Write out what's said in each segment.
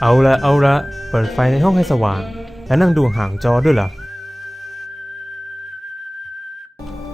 เอาละเอาละเปิดไฟในห้องให้สว่าง แล้วนั่งดูห่างจอด้วยเหรอ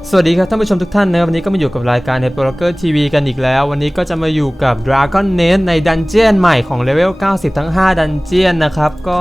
สวัสดีครับท่านผู้ชมทุกท่านนะครับวันนี้ก็มาอยู่กับรายการ Net Broker TV กันอีกแล้ว วันนี้ก็จะมาอยู่กับ Dragon Nest ในดันเจียนใหม่ของเลเวล 90 ทั้ง 5 ดันเจียนนะครับ ก็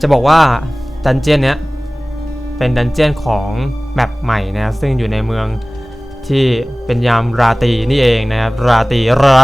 จะบอกว่าดันเจียนเนี้ยเป็นดันเจียนของแมปใหม่นะครับซึ่งอยู่ในเมืองที่เป็นยามราตีนี่เองนะครับ ราตีรา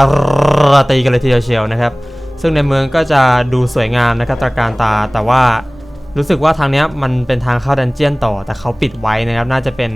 ราตีกันเลยทีเดียวเชียวนะครับ ซึ่งในเมืองก็จะดูสวยงามนะครับตระการตา แต่ว่ารู้สึกว่าทางนี้มันเป็นทางเข้าดันเจียนต่อ แต่เขาปิดไว้นะครับ น่าจะเป็น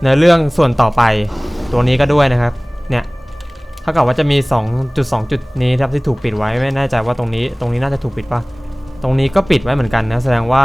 เนื้อเรื่องส่วนต่อไป ตัวนี้ก็ด้วยนะครับ เนี่ยถ้ากับว่าจะมี2จุด2จุดนี้ครับที่ถูกปิดไว้ไม่แน่ใจว่าตรงนี้ ตรงนี้น่าจะถูกปิดปะตรงนี้ก็ปิดไว้เหมือนกันนะแสดงว่า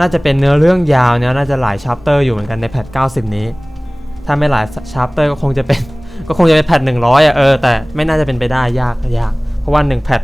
น่าจะเป็นเนื้อเรื่องยาวเนี่ยน่าจะหลายชัปเตอร์อยู่เหมือนกันในแพท 90 นี้ ถ้าไม่หลายชัปเตอร์ก็คงจะเป็นก็คงจะเป็นแพท100อะเออแต่ไม่น่าจะเป็นไปได้ยากยาก เพราะว่า1แพท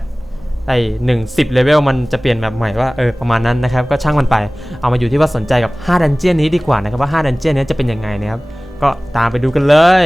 ไอ้หนึ่งสิบเลเวลมันจะเปลี่ยนแบบใหม่ว่าเออประมาณนั้นนะครับก็ช่างมันไป เอามาอยู่ที่ว่าสนใจกับ 5 ดันเจียนนี้ดีกว่านะครับว่า 5 ดันเจียนนี้จะเป็นยังไงนะครับก็ตามไปดูกันเลย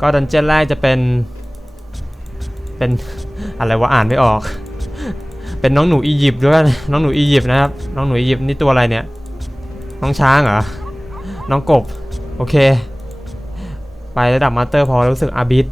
ก็ดันเจียนแรกจะเป็น เป็นอะไรวะอ่านไม่ออก เป็นน้องหนูอียิปต์ด้วยกันน้องหนูอียิปต์นะครับน้องหนูอียิปต์นี่ตัวอะไรเนี่ย น้องช้างเหรอน้องกบโอเค ไประดับมาสเตอร์พอรู้สึกอาบิส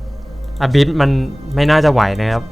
อาบิสมันไม่น่าจะไหวนะครับ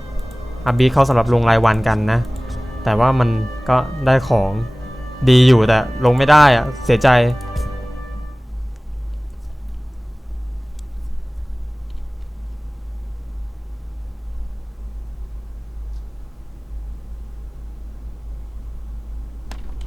อาบีเขาสำหรับลงรายวันกันนะ แต่ว่ามันก็ได้ของดีอยู่แต่ลงไม่ได้อะเสียใจ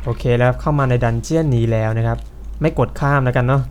โอเคแล้วเข้ามาในดันเจียนนี้แล้วนะครับ ไม่กดข้ามแล้วกันเนาะ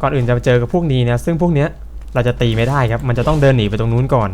ก่อนอื่นจะเจอกับพวกนี้นะซึ่งพวกเนี้ยเราจะตีไม่ได้ครับ มันจะต้องเดินหนีไปตรงนู้นก่อน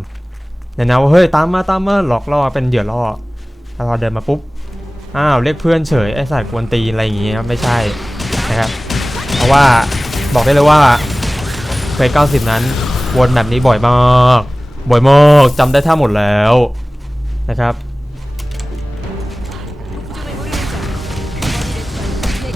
เนี่ยนะว่าเฮ้ยตามมาตามมาหลอกล่อเป็นเหยื่อล่อพอเดินมาปุ๊บอ้าวเรียกเพื่อนเฉยไอ้สายกวนตีอะไรอย่างเงี้ครับไม่ใช่นะครับเพราะว่าบอกได้เลยว่าเควส90นั้นวนแบบนี้บ่อยมากบ่อยมากจำได้ท่าหมดแล้วนะครับ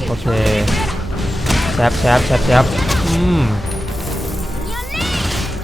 โอเคแชปแชปแชปแชปอืม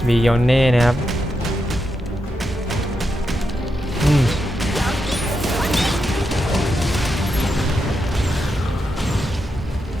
มีโยนเน่นะครับ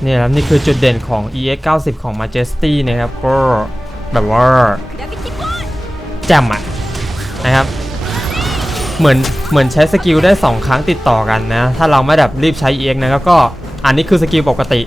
เนี่ยครับนี่คือจุดเด่นของ EX 90 ของ Majesty นะครับก็แบบว่าแจ่มอะนะครับเหมือนเหมือนใช้สกิลได้ 2 ครั้งติดต่อกันนะ ถ้าเราไม่แบบรีบใช้ EX นะครับก็อันนี้คือสกิลปกติ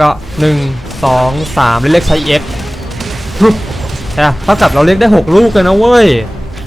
ก็ 1 2 3เรียกใช้ EX ฮึบนะเท่ากับเราเรียกได้ 6 ลูกเลยนะเว้ย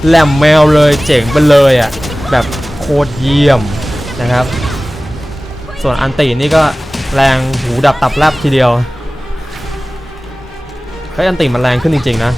แหลมแมวเลยเจ๋งไปเลยอะแบบโคตรเยี่ยมนะครับ ส่วนอันตีนี่ก็ แรงหูดับตับแลบทีเดียวเฮ้ยอันตีมันแรงขึ้นจริง ๆ นะ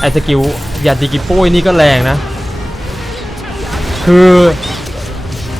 ไอสกิลยาดิกิโป้ยนี่ก็แรงนะ คือ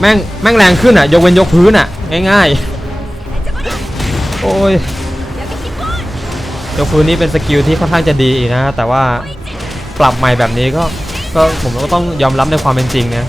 แม่งแม่งแรงขึ้นอะ ยกเว้นยกพื้นอะ ง่ายๆ โอ้ยยกพื้นนี่เป็นสกิลที่ค่อนข้างจะดีนะ แต่ว่าปรับใหม่แบบนี้ก็ก็ผมก็ต้องยอมรับในความเป็นจริงนะ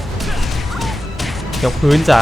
ยกพื้นจ๋า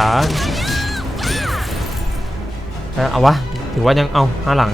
เอาวะ ถือว่ายังเอาห้าหลัง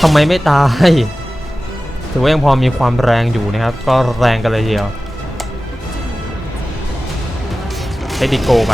ทำไมไม่ตาย ถือว่ายังพอมีความแรงอยู่นะครับ ก็แรงกันเลยเดียวเทคนิโกไป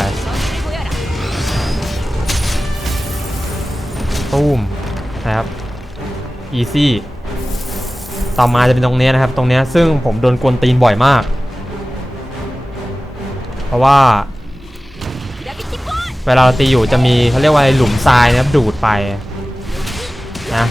ตูมนะครับ อีซี่ ต่อมาจะเป็นตรงนี้นะครับ ตรงนี้ซึ่งผมโดนกวนตีนบ่อยมาก เพราะว่า เวลาเราตีอยู่จะมีเขาเรียกว่าอะไรหลุมทรายนะครับดูดไปนะ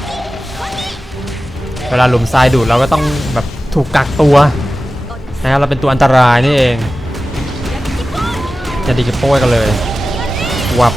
เวลาหลุมทรายดูดเราก็ต้องแบบถูกกักตัวนะครับเราเป็นตัวอันตรายนี่เองจะดีกับโป้ยกันเลยวับ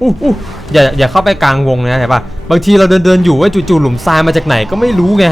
อู้อู้อย่าอย่าเข้าไปกลางวงนะเห็นปะบางทีเราเดินเดินอยู่ว่าจู่ๆหลุมทรายมาจากไหนก็ไม่รู้ไง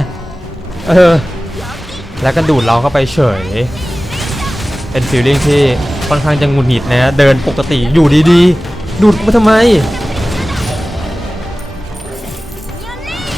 เออแล้วก็ดูดเราเข้าไปเฉย เป็นฟีลลิ่งที่ ค่อนข้างจะงุดหงิดนะ เดินปกติอยู่ดีๆ ดูดมาทำไม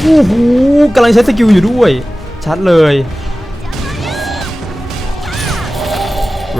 โอ้โหกำลังใช้สกิลอยู่ด้วย ชัดเลย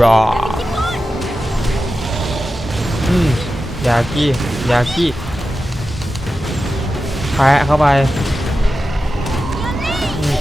รออืมยากี้ยากี้แพะเข้าไป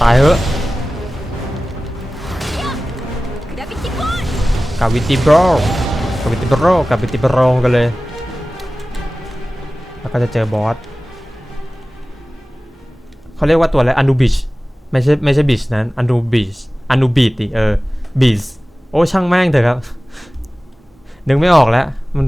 ตายเหอะ กับวิติบรอกับวิติบรอกับวิติบรอกันเลย แล้วก็จะเจอบอสเขาเรียกว่าตัวอะไรอนูบิชไม่ใช่ไม่ใช่บิชนั้นอนูบิชอนูบิดดิเออบิชโอ้ช่างแม่งเถอะครับ นึกไม่ออกแล้ว มัน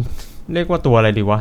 เรียกว่าตัวอะไรดีวะ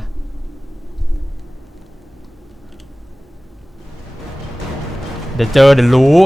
เดี๋ยวเจอเดี๋ยวรู้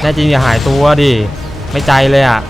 แน่จริงอย่าหายตัวดิ ไม่ใจเลยอะ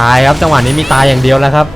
ตายครับจังหวะนี้มีตายอย่างเดียวแล้วครับ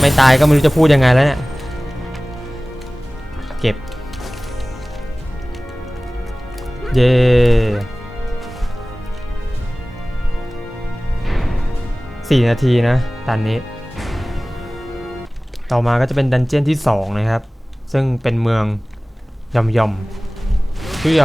ไม่ตายก็ไม่รู้จะพูดยังไงแล้วเนี่ย เก็บ เย่สี่นาทีนะตันนี้ ต่อมาก็จะเป็นดันเจียนที่ 2 นะครับ ซึ่งเป็นเมืองยอมยอมเพื่อ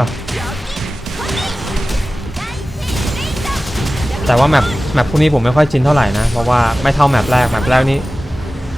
แต่ว่าแมปแมปพวกนี้ผมไม่ค่อยชินเท่าไหร่นะ เพราะว่าไม่เท่าแมปแรก แมปแรกนี่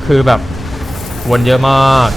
คือแบบวนเยอะมาก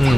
อืม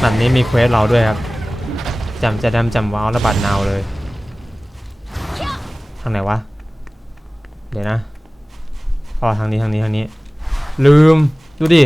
แบบนี้มีเควสเราด้วยครับจำจะดำจำว้าวระบาดนาวเลย ทางไหนวะ เดี๋ยวนะอ๋อทางนี้ทางนี้ทางนี้ ลืม ดูดิ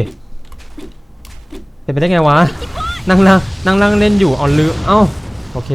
เป็นไปได้ไงวะ นั่งนั่งนั่งนั่งเล่นอยู่อ๋อลืม เอ้า โอเค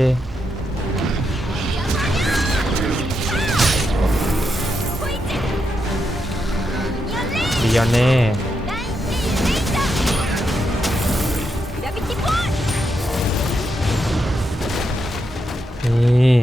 ดิยอนเน่นี่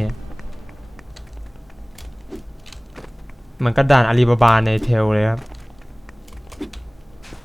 มันก็ด่านอาลีบาบาในเทลเลยครับ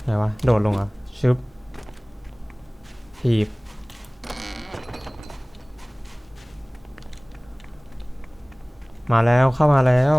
ไหนวะ โดดลงอะชึบถีบมาแล้วเข้ามาแล้ว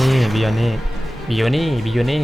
นี่บิยนเน่บิยนเน่บิยนเน่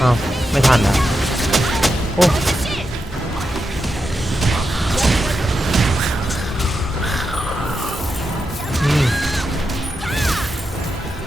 อ้าวไม่ทันอะโอ้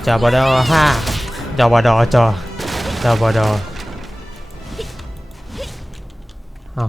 จอบดอห้าจอบดอจอ ดาบอดอเอา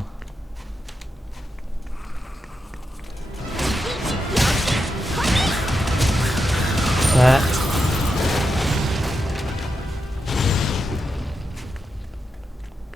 และ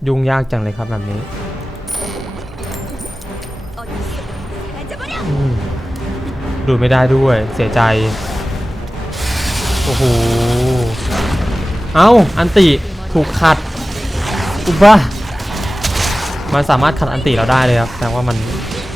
ยุ่งยากจังเลยครับแบบนี้ดูไม่ได้ด้วยเสียใจ โอ้โห เอา้า อันติ ถูกขัดอุบะมันสามารถขัดอันติเราได้เลยครับ แต่ว่ามัน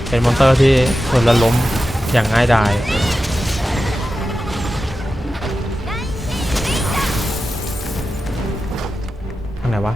เป็นมอนเตอร์ที่ชนและล้มอย่างง่ายดายทางไหนวะ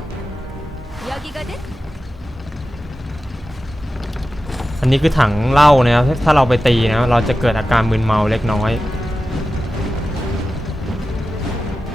อันนี้คือถังเหล้านะครับ ถ้าเราไปตีนะ เราจะเกิดอาการมึนเมาเล็กน้อย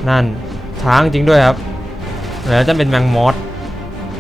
นั่นท้างจริงด้วยครับ แล้วจะเป็นแมงมอส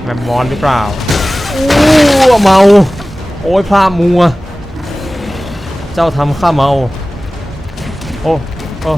แมงมอสหรือเปล่าอู้เมา โอ้ยพลาดมัว เจ้าทำข้าเมา โอ้โอ้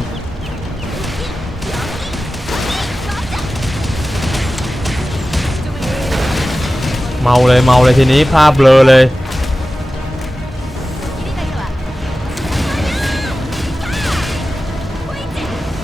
เมาเลยเมาเลยทีนี้ภาพเบลอเลย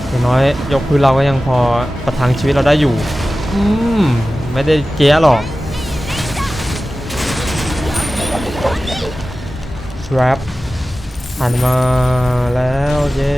อย่างน้อยยกพื้นเราก็ยังพอประทังชีวิตเราได้อยู่ อืม ไม่ได้เกี้ยหรอก trap หันมาแล้วเย้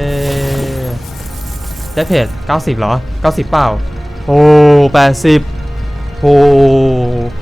ได้เพจ90 เหรอ 90 เปล่า โอ้80โอ้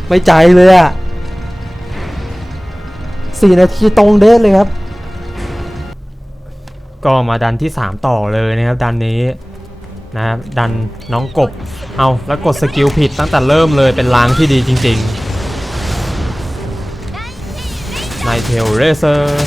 ไม่ใจเลยอะ4นาทีตรงเดทเลยครับ ก็มาดันที่ 3 ต่อเลยนะครับ ดันนี้ นะดันน้องกบ เอาแล้วกดสกิลผิดตั้งแต่เริ่มเลยเป็นล้างที่ดีจริงๆนายเทลเรเซอร์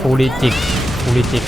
ฟูริจิกฟูริจิก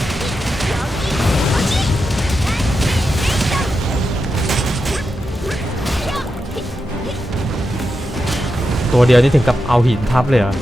ตัวเดียวนี่ถึงกับเอาหินทับเลยเหรอ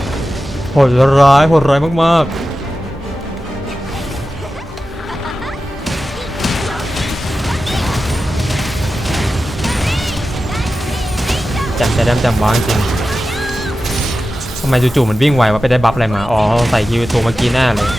โหดร้ายโหดร้ายมากๆจัดใจดำจำว้างจริงทำไมจู่ๆมันวิ่งไวว่าไปได้บัฟอะไรมา อ๋อ ใส่ฮิวตัวเมื่อกี้แน่เลย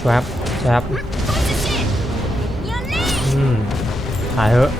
ชวบชวบอืมถ่ายเถอะ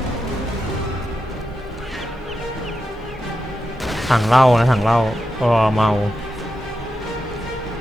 ถังเหล้านะถังเหล้าก็เมา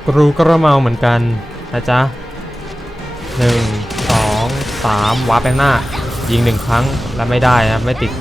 กรูก็เมาเหมือนกันนะจ๊ะหนึ่งสองสามวาร์ปไปหน้า ยิงหนึ่งครั้งแล้วไม่ได้นะไม่ติด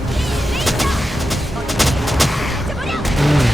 อืม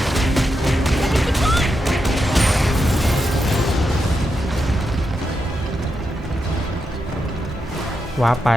วาร์ปไป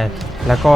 แล้วก็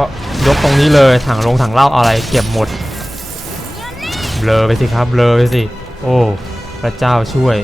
ยกตรงนี้เลยถังลงถังเหล้าเอาอะไรเก็บหมด เบลอไปสิครับเบลอไปสิ โอ้พระเจ้าช่วย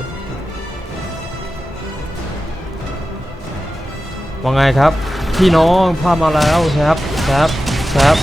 ว่าไงครับ พี่น้องพามาแล้วครับครับครับ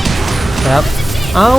ครับเอ้า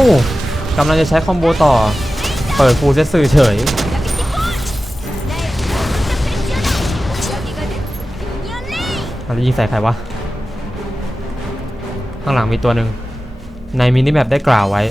กำลังจะใช้คอมโบต่อ เปิดฟูเซตสื่อเฉยอะไรยิงใส่ใครวะ ข้างหลังมีตัวหนึ่งในมินิแมปได้กล่าวไว้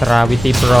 กราวิตีโปร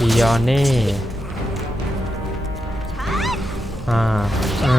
ดิยอเน่อ่าอ่า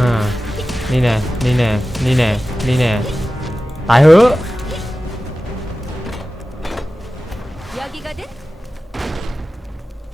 นี่แน่นี่แน่นี่แน่นี่แน่ตายเหอะ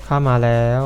ข้ามาแล้ว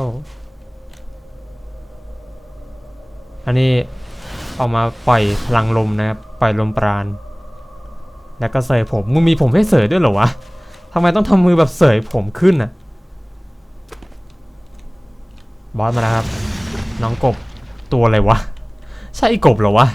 อันนี้ออกมาปล่อยพลังลมนะครับ ปล่อยลมปราณ แล้วก็เสยผมมึงมีผมให้เสยด้วยเหรอวะทำไมต้องทำมือแบบเสยผมขึ้นน่ะบอสมาแล้วครับ น้องกบตัวอะไรวะ ใช่กบเหรอวะ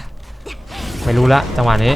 ไม่รู้ละจังหวะนี้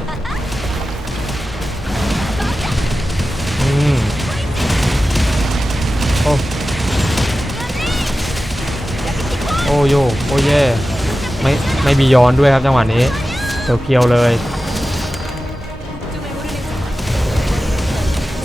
อืมโอ้โอ้โยโอ้เย่ไม่ไม่มีย้อนด้วยครับจังหวะนี้เพียวๆเลย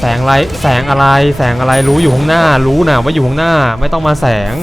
แสงอะไรแสงอะไรแสงอะไรรู้อยู่ข้างหน้า รู้นะว่าอยู่ข้างหน้าไม่ต้องมาแสง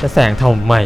จะแสงเท่าไหม่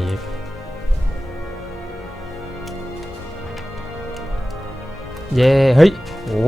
เย่เฮ้ยโอ้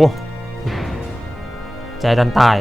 ใจดันตาย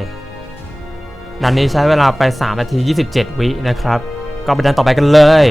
ดันนี้ใช้เวลาไป 3 นาที 27 วินะครับ ก็ไปดันต่อไปกันเลย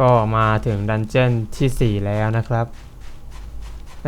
ก็มาถึงดันเจี้ยนที่ 4 แล้วนะครับ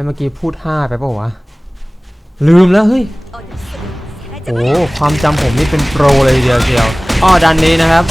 เมื่อกี้พูดห้าไปปะวะ ลืมแล้วเฮ้ย โอ้ความจำผมนี่เป็นโปรเลยเดียวเชียวอ้อดันนี้นะครับ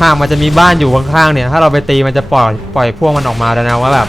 หากมันจะมีบ้านอยู่ข้างๆเนี่ย ถ้าเราไปตีมันจะปล่อยปล่อยพวกมันออกมาแล้วนะว่าแบบ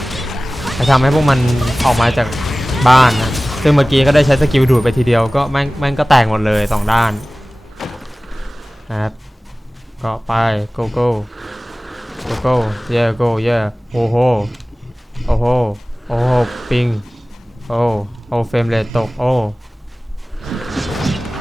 จะทำให้พวกมันออกมาจากบ้านนะซึ่งเมื่อกี้ก็ได้ใช้สกิลดูดไปทีเดียวก็แม่งแม่งก็แตกหมดเลยสองด้านนะครับก็ไป go go go go yeah go yeah โอ้โหโอ้โห โอ้ปิง โอ้โอ้เฟรมเรทตก โอ้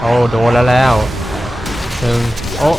โอ้โดนแล้วแล้วหนึ่งโอ้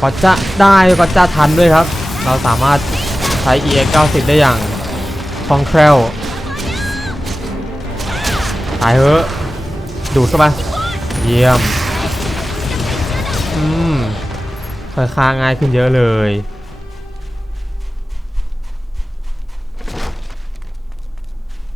ก็จะได้ก็จะทันด้วยครับ เราสามารถใช้ EX 90 ได้อย่างคล่องแคล่วตายเถอะดูดเข้าไปเยี่ยม อืมค่อยค่าง่ายขึ้นเยอะเลย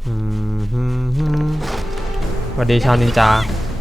สวัสดีชาวนินจา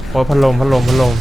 โอ้ยพัดลมพัดลมพัดลม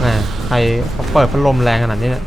แหมใครเขาเปิดพัดลมแรงขนาดนี้เนี่ย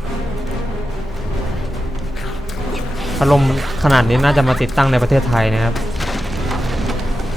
พัดลมขนาดนี้น่าจะมาติดตั้งในประเทศไทยนะครับ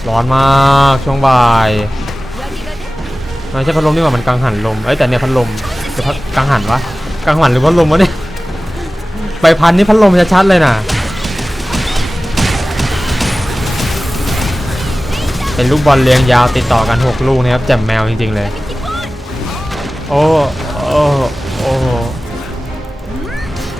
ร้อนมากช่วงบ่ายไม่ใช่พัดลมนี่หว่ามันกังหันลมเอ้ยแต่เนี่ยพัดลมจะพัดกังหันวะกังหันหรือพัดลมวะเนี่ยใบพันนี่พัดลมจะชัดเลยนะ เป็นลูกบอลเรียงยาวติดต่อกัน 6 ลูกนะครับแจ่มแมวจริงๆเลย โอ้โอ้โอ้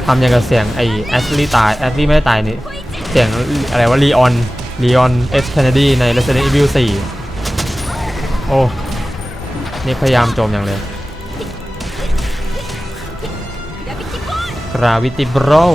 ทำอย่างกับเสียงไอแอสลี่ตายแอสลี่ไม่ได้ตายนี่เสียงอะไรว่าลีออนลีออนเอสแคนเดีใน Resident Evil 4 โอ้ นี่พยายามโจมอย่างเลยกราวิติบรอ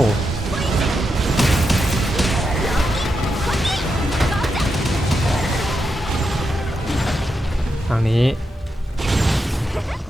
นี้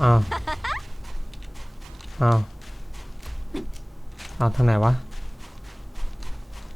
อ้าวอ้าวอ้าวทางไหนวะ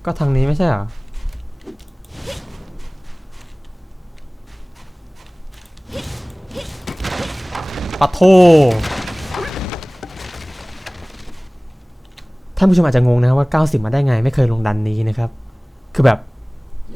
ก็ทางนี้ไม่ใช่เหรอปะโทท่านผู้ชมอาจจะงงนะครับว่า 90 มาได้ไง ไม่เคยลงดันนี้นะครับ คือแบบ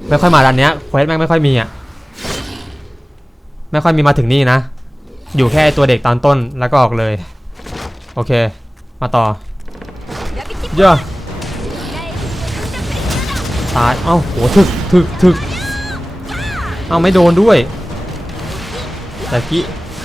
ไม่ค่อยมาดันเนี้ยเควสแม่งไม่ค่อยมีอะ ไม่ค่อยมีมาถึงนี่นะ อยู่แค่ตัวเด็กตอนต้นแล้วก็ออกเลย โอเค มาต่อเยอะตาย เอ้าโหถึกถึกถึกเอ้าไม่โดนด้วยยากิ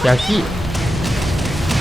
ยากิ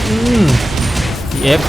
อืมเอฟ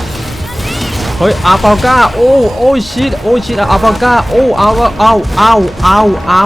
เฮ้ยอาปาก้าโอ้โอ้ชิดโอ้ชิดอาปาก้าโอ้เอาเอาเอาเอาเอา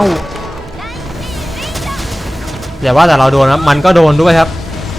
อย่าว่าแต่เราโดนนะมันก็โดนด้วยครับ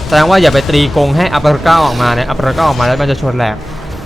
แสดงว่าอย่าไปตีกงให้อาปาก้าออกมาเนี่ยอาปาก้าออกมาแล้วมันจะชนแหลก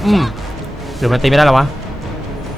อืมหรือมันตีไม่ได้หรอวะ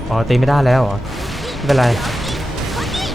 อ๋อตีไม่ได้แล้วเหรอไม่เป็นไร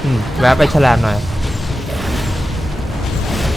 อืมแวะไปฉลามหน่อย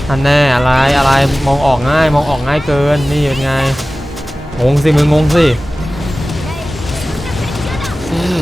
อันแน่อะไรอะไรมองออกง่ายมองออกง่ายเกินนี่เป็นไงงงสิมึงงงสิอืม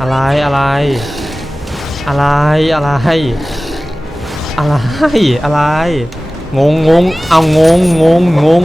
อะไรอะไรอะไรอะไร อะไรอะไรงงงงเอางงงงงง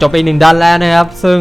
จบไปหนึ่งด้านแล้วนะครับ ซึ่ง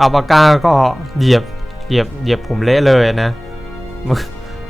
อาบาก้าก็เหยียบเหยียบเหยียบผมเละเลยนะ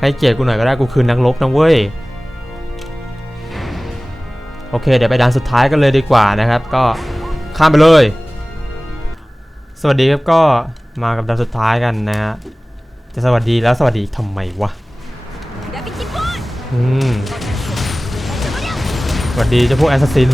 ให้เกียรติกูหน่อยก็ได้กูคืนนักลบนะเว้ยโอเค เดี๋ยวไปด่านสุดท้ายกันเลยดีกว่านะครับ ก็ข้ามไปเลย สวัสดีครับก็มากับด่านสุดท้ายกันนะฮะจะสวัสดีแล้วสวัสดีทำไมวะ อืมสวัสดีเจ้าพวกแอสซัสซิน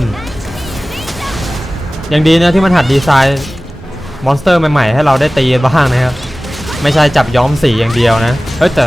ยังดีนะที่มันหัดดีไซน์มอนสเตอร์ใหม่ๆให้เราได้ตีบ้างนะครับ ไม่ใช่จับย้อมสีอย่างเดียวนะ เฮ้ยแต่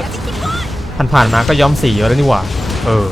ผ่านๆมาก็ย้อมสีเยอะแล้วนี่หว่า เออ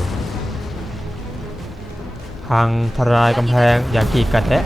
พังทลายกำแพงอย่ากีดกัดแทะ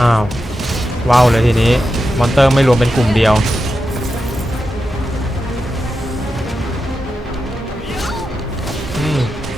อ้าวว้าวเลยทีนี้ มอนเตอร์ไม่รวมเป็นกลุ่มเดียว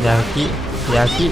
ยาคิยาคิ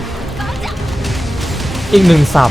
อีกหนึ่งสับ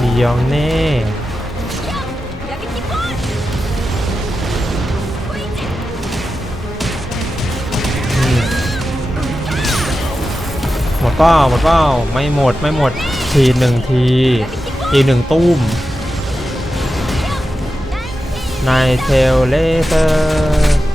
ลียองเน่หมดเป้าหมดเป้าไม่หมดไม่หมดทีหนึ่งทีอีกหนึ่งตุ้มนายเทลเลเตอร์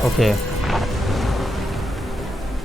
โอเค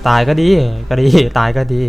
ตายก็ดีก็ดีตายก็ดี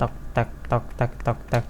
ตอกตกตอกตกตอกตก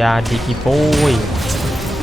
ยาดิกิปุย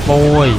ปุย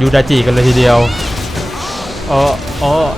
ยูดาจิกันเลยทีเดียวเออเออ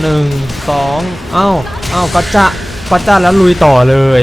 หนึ่งสองเอ้าเอ้ากัจจะกัจจะแล้วลุยต่อเลย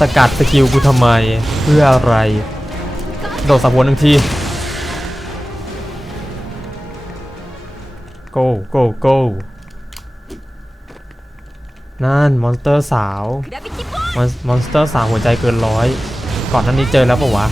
สกัดสกิลกูทำไมเพื่ออะไร โดดสับหัวหนั่งที go go go นั่นมอนสเตอร์สาวมอนสเตอร์สาวหัวใจเกินร้อยก่อนหน้านี้เจอแล้วปะวะ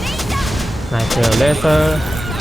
นายเจอเลเซอร์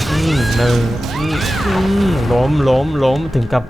อืมหนึ่งอืมล้มล้มล้มถึงกับ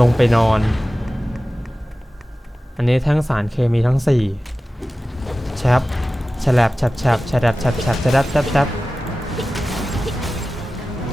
ลงไปนอน อันนี้ทั้งสารเคมีทั้งสี่แชปแฉลับฉัแฉับฉลับฉับฉับฉลับฉับฉับ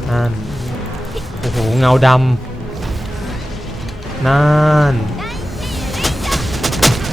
นั่นโอ้โหเงาดำ นั่น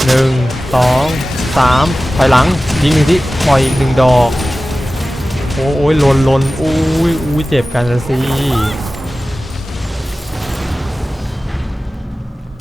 หนึ่งสองสามถอยหลังยิงหนึ่งที่ปล่อยอีกหนึ่งดอก โอ้โอ้ยลนลนอุ้ยอุ้ยเจ็บกันละสิ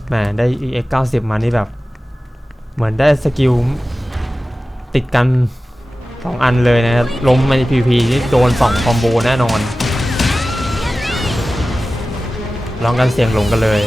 แหมได้ EX 90 มานี่แบบ เหมือนได้สกิลติดกันสองอันเลยนะครับล้มใน PVP นี่โดนสองคอมโบแน่นอนลองกันเสียงหลงกันเลย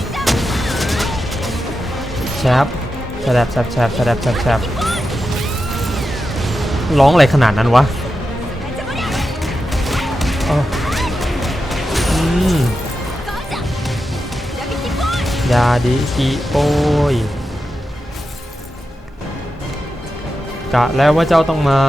แชปแชบแชบแชบแชบแชบแชบร้องอะไรขนาดนั้นวะอ้อืมยาดิกิโป้ยกะแล้วว่าเจ้าต้องมา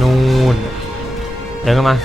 นูนเดินเข้ามา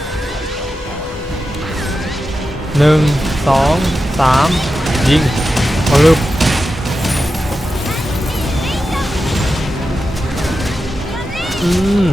หนึ่งสองสามยิงปึ๊บ อืม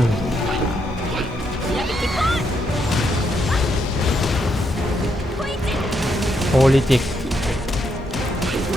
โพลิจิก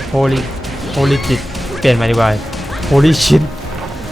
โพลิโพลิจิกเปลี่ยนมาดีกว่าโพลิชิน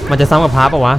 มันจะซ้ำกับพาร์ปะวะ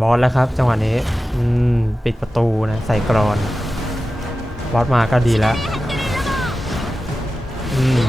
บอสแล้วครับ จังหวะนี้ อืม ปิดประตูนะ ใส่กรอน บอสมาก็ดีแล้ว อืม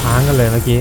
ค้างกันเลยเมื่อกี้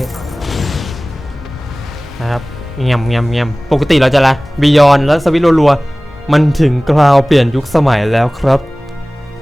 นะครับเงียบเงียบเงียบปกติเราจะละบียอนแล้วสวิตรัวๆมันถึงกราวเปลี่ยนยุคสมัยแล้วครับ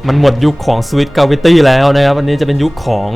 มันหมดยุคของสวิตกาวิตี้แล้วนะครับวันนี้จะเป็นยุคของ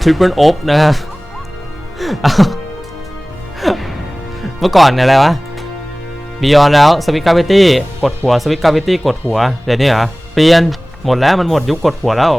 ทริปเปิลโอฟนะครับเมื่อก่อนเนี่ยอะไรวะบียอนแล้วสวิตกาวิตี้กดหัวสวิตกาวิตี้กดหัวเดี๋ยวนี้เหรอเปลี่ยนหมดแล้วมันหมดยุคกดหัวแล้ว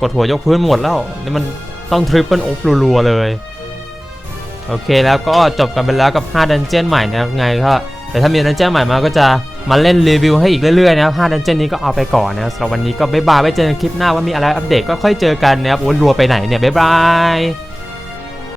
กดหัวยกพื้นหมดแล้วนี่มัน ต้องทริปเปิลโอฟรัวๆเลย โอเคแล้วก็จบกันไปแล้วกับ 5 ดันเจี้ยนใหม่นะครับไงก็แต่ถ้ามีดันเจี้ยนใหม่มาก็จะมาเล่นรีวิวให้อีกเรื่อยๆนะครับ5ดันเจี้ยนนี้ก็เอาไปก่อนนะครับสำหรับวันนี้ก็บ๊ายบายไว้เจอกันคลิปหน้าว่ามีอะไรอัปเดตก็ค่อยเจอกันนะครับโอ้รัวไปไหนเนี่ยบ๊ายบาย